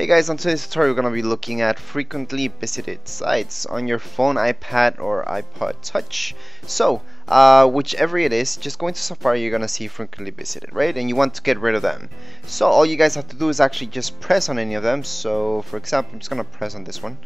Hey guys, on today's tutorial we're going to be looking at frequently visited sites on your phone, iPad or iPod Touch. So, uh, whichever it is, just go into Safari you're going to see frequently visited, right? And you want to get rid of them. So all you guys have to do is actually just press on any of them. So for example, I'm just going to press on this one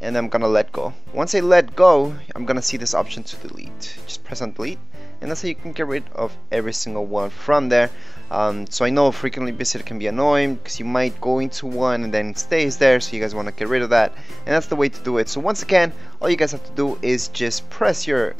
and I'm going to let go. Once I let go, I'm going to see this option to delete. Just press on delete and that's how you can get rid of every single one from there. Um, so I know frequently visited can be annoying because you might go into one and then it stays there so you guys want to get rid of that and that's the way to do it. So once again all you guys have to do is just press your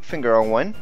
finger on one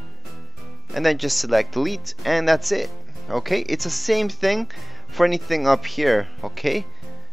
and then just select delete and that's it. Okay it's the same thing for anything up here okay?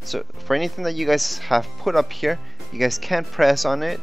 So for anything that you guys have put up here you guys can press on it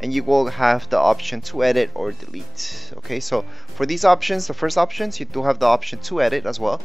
and you will have the option to edit or delete okay so for these options the first options you do have the option to edit as well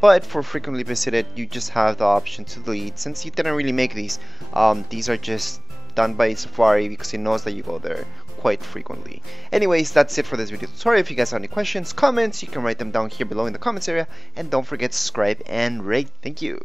but for frequently visited you just have the option to delete since you didn't really make these um, these are just done by Safari because it knows that you go there quite frequently. Anyways, that's it for this video tutorial. If you guys have any questions, comments, you can write them down here below in the comments area. And don't forget to subscribe and rate. Thank you.